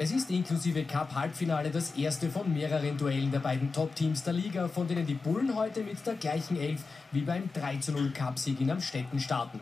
Es ist inklusive Cup-Halbfinale das erste von mehreren Duellen der beiden Top-Teams der Liga, von denen die Bullen heute mit der gleichen Elf wie beim 3-0 Cup-Sieg in Amstetten starten.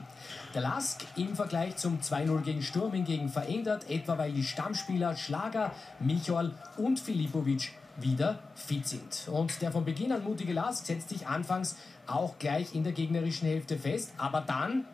Der Lask im Vergleich zum 2-0 gegen Sturm hingegen verändert, etwa weil die Stammspieler Schlager, Michol und Filipovic wieder fit sind. Und der von Beginn an mutige Lask setzt sich anfangs auch gleich in der gegnerischen Hälfte fest, aber dann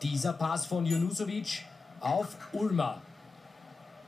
dieser Pass von Junusovic auf Ulmer.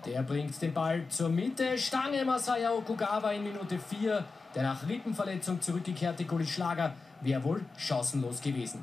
Der bringt den Ball zur Mitte. Stange Masaya Okugawa in Minute 4. Der nach Rippenverletzung zurückgekehrte Goli Schlager wäre wohl chancenlos gewesen.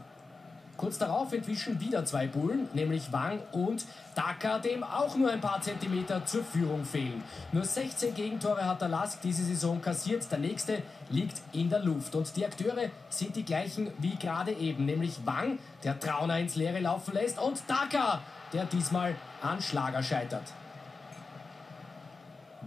Kurz darauf entwischen wieder zwei Bullen, nämlich Wang und Daka, dem auch nur ein paar Zentimeter zur Führung fehlen. Nur 16 Gegentore hat der Lask diese Saison kassiert, der nächste liegt in der Luft. Und die Akteure sind die gleichen wie gerade eben, nämlich Wang, der Trauner ins Leere laufen lässt, und Daka, der diesmal an Schlager scheitert.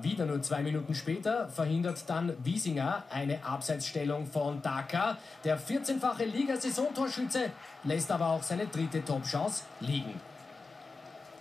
Wieder nur zwei Minuten später verhindert dann Wiesinger eine Abseitsstellung von Daka. Der 14-fache Liga-Saisontorschütze lässt aber auch seine dritte Topchance liegen.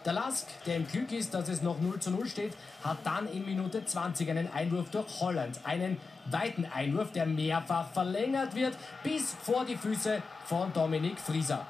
Der Lask, der im Glück ist, dass es noch 0 zu 0 steht, hat dann in Minute 20 einen Einwurf durch Holland. Einen weiten Einwurf, der mehrfach verlängert wird, bis vor die Füße von Dominik Frieser.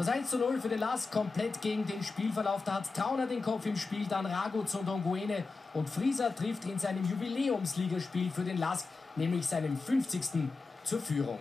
Das 1 zu 0 für den Lask komplett gegen den Spielverlauf. Da hat Trauner den Kopf im Spiel, dann Raguz und Onguene. Und Frieser trifft in seinem Jubiläumsligaspiel für den Lask, nämlich seinem 50. zur Führung.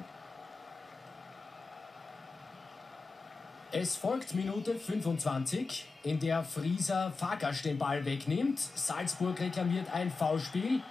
Es folgt Minute 25, in der Frieser Fagasch den Ball wegnimmt. Salzburg reklamiert ein Foulspiel.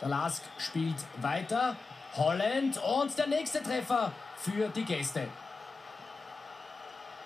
Der Lask spielt weiter. Holland und der nächste Treffer für die Gäste.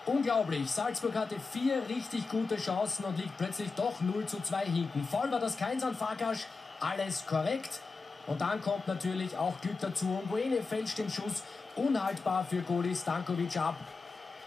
Unglaublich. Salzburg hatte vier richtig gute Chancen und liegt plötzlich doch 0 zu 2 hinten. Voll war das keins an Fagasch. Alles korrekt. Und dann kommt natürlich auch Glück dazu. Umbuene fälscht den Schuss unhaltbar für Goli Stankovic ab.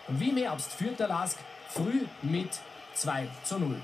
Und wie im Herbst führt der Lask früh mit 2 zu 0.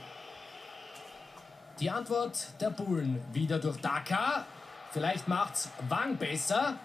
Die Antwort der Bullen wieder durch Dakar. Vielleicht macht's Wang besser.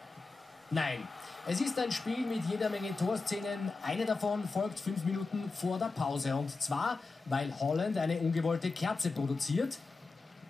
Nein, es ist ein Spiel mit jeder Menge Torszenen. Eine davon folgt fünf Minuten vor der Pause. Und zwar, weil Holland eine ungewollte Kerze produziert.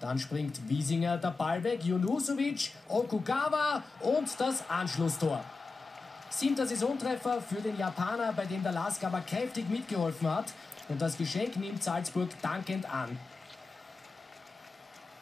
Dann springt Wiesinger der Ball weg, Junusovic, Okugawa und das Anschlusstor. Siebter Saisontreffer für den Japaner, bei dem der Lask aber kräftig mitgeholfen hat. Und das Geschenk nimmt Salzburg dankend an.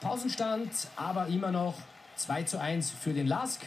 Pausenstand aber immer noch 2 zu 1 für den Lask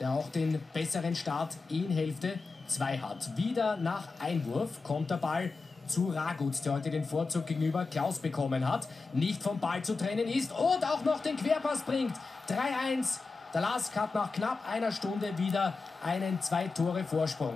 der auch den besseren Start in Hälfte 2 hat. Wieder nach Einwurf kommt der Ball zu Raguz, der heute den Vorzug gegenüber Klaus bekommen hat, nicht vom Ball zu trennen ist und auch noch den Querpass bringt. 3-1. Der Lask hat nach knapp einer Stunde wieder einen Zwei-Tore-Vorsprung.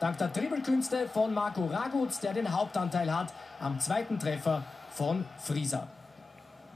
Dank der Dribbelkünste von Marco Raguz, der den Hauptanteil hat am zweiten Treffer von Frieser.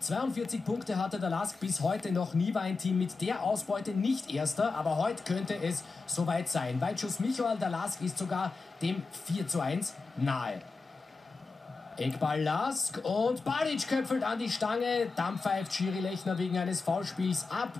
42 Punkte hatte der Lask bis heute noch nie war ein Team mit der Ausbeute nicht erster, aber heute könnte es soweit sein. Weitschuss Michael, der Lask ist sogar dem 4 zu 1 nahe. Eckball Lask und Balic köpfelt an die Stange. Dann pfeift Schiri Lechner wegen eines Foulspiels ab.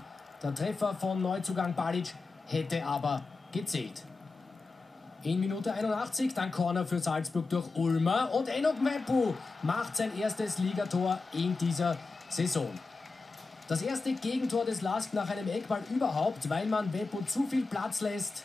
Der Treffer von Neuzugang Balic hätte aber gezählt. In Minute 81 dann Corner für Salzburg durch Ulmer und Enok Mepu macht sein erstes Ligator in dieser Saison. Das erste Gegentor des Lask nach einem Eckball überhaupt, weil man Beppo zu viel Platz lässt.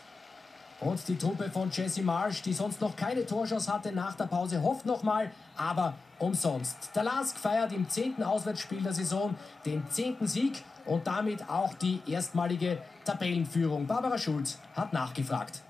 Und die Truppe von Jesse Marsh, die sonst noch keine Torschance hatte nach der Pause, hofft nochmal, aber umsonst. Der Lask feiert im zehnten Auswärtsspiel der Saison den zehnten Sieg und damit auch die erstmalige Tabellenführung. Barbara Schulz hat nachgefragt.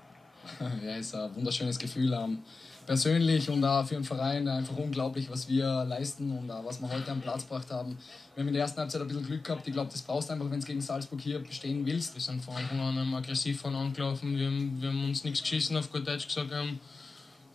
Ja, ist ein wunderschönes Gefühl. Um persönlich und auch für den Verein einfach unglaublich, was wir leisten und auch was wir heute am Platz gebracht haben. Wir haben in der ersten Halbzeit ein bisschen Glück gehabt. Ich glaube, das brauchst du einfach, wenn du gegen Salzburg hier bestehen willst. Wir sind von Anfang an aggressiv von angelaufen. Wir haben, wir haben uns nichts geschissen, auf gut Deutsch gesagt. Wir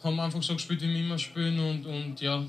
haben einfach so gespielt, wie wir immer spielen und, und ja,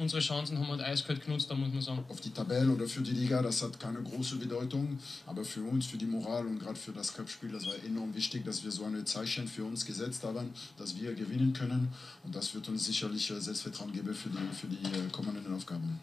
unsere Chancen haben wir eiskalt genutzt, da muss man sagen. Auf die Tabelle oder für die Liga, das hat keine große Bedeutung, aber für uns, für die Moral und gerade für das Cup-Spiel, das war enorm wichtig, dass wir so eine Zeichen für uns gesetzt haben, dass wir gewinnen können und das wird uns sicherlich äh, Selbstvertrauen geben für die, für die äh, kommenden Aufgaben.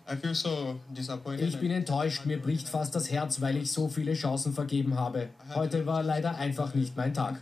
Ich bin enttäuscht, mir bricht fast das Herz, weil ich so viele Chancen vergeben habe. Heute war leider einfach nicht mein Tag.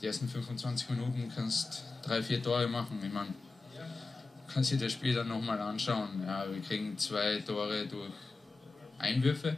Die ersten 25 Minuten kannst drei, vier Tore machen. Ich meine, kann sich das Spiel dann nochmal anschauen. Ja, wir kriegen zwei Tore durch Einwürfe.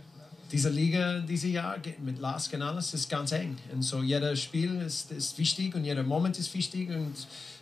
Diese Liga dieses Jahr mit Lask und alles ist ganz eng. Und so jedes Spiel ist, ist wichtig und jeder Moment ist wichtig. Und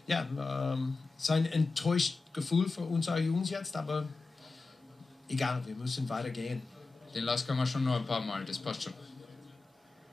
ja, ähm, es ist ein enttäuscht Gefühl für unsere Jungs jetzt, aber egal, wir müssen weitergehen. Den Lask haben wir schon noch ein paar Mal, das passt schon.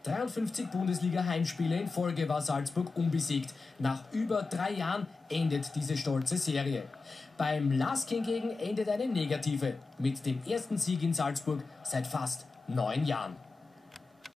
53 Bundesliga-Heimspiele in Folge war Salzburg unbesiegt. Nach über drei Jahren endet diese stolze Serie. Beim Lask hingegen endet eine negative mit dem ersten Sieg in Salzburg seit fast neun Jahren.